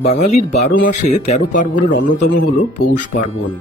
বাঙালির বারো মাসে তেরো পার্বণের অন্যতম হল পৌষ পার্বণ।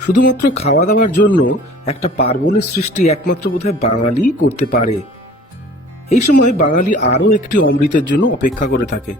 শুধুমাত্র খাওয়া দাওয়ার জন্য একটা পার্বণের সৃষ্টি একমাত্র বোধহয় বাঙালিই করতে পারে। এই সময় বাঙালি আরও একটি অমৃতের জন্য অপেক্ষা করে থাকে।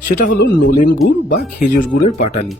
সেটা হলো নলেন গুড় বা খেজুর গুড়ের পাটালি।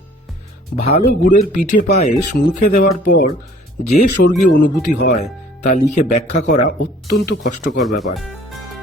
ভালো গুড়ের পিঠে পায়েস মুখে দেওয়ার পর যে স্বর্গীয় অনুভূতি হয়, তা লিখে ব্যাখ্যা করা অত্যন্ত কষ্টকর ব্যাপার।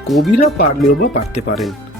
কবিরা পারলেও বা পারতে পারেন।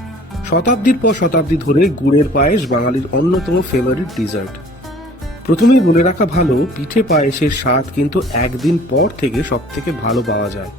শতাব্দীর পর শতাব্দী ধরে গুড়ের পায়েস বাঙালির অন্যতম ফেভারিট ডিজার্ট প্রথমেই বলে রাখা ভালো, পিঠে পায়েসের স্বাদ কিন্তু একদিন পর থেকে সব থেকে ভালো পাওয়া যায়।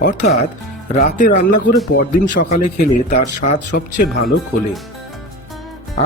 অর্থাৎ, রাতে রান্না করে পরদিন সকালে খেলে তার স্বাদ সবচেয়ে ভালো খোলে।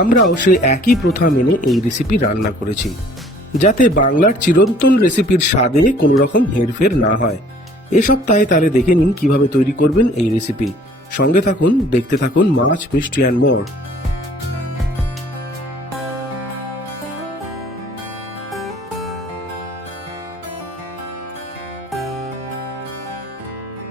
আমরাও সে একই প্রথা মেনে এই রেসিপি রান্না করেছি, যাতে বাংলার চিরন্তন রেসিপির স্বাদে কোনো রকম হেরফের না হয়। এ সপ্তাহে তাহলে দেখে নিন কীভাবে তৈরি করবেন এই রেসিপি সঙ্গে থাকুন দেখতে থাকুন মাছ মিষ্টি অ্যান্ড মোর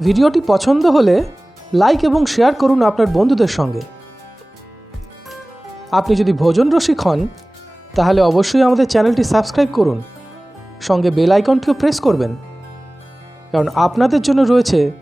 ভিডিওটি পছন্দ হলে লাইক এবং শেয়ার করুন আপনার বন্ধুদের সঙ্গে। আপনি যদি ভোজন রসিক হন, তাহলে অবশ্যই আমাদের চ্যানেলটি সাবস্ক্রাইব করুন, সঙ্গে বেল আইকনটিও প্রেস করবেন। কারণ আপনাদের জন্য রয়েছে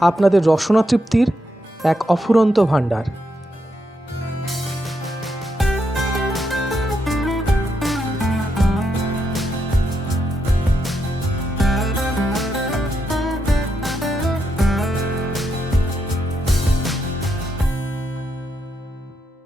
আপনাদের রসনা তৃপ্তির এক অফুরন্ত ভাণ্ডার।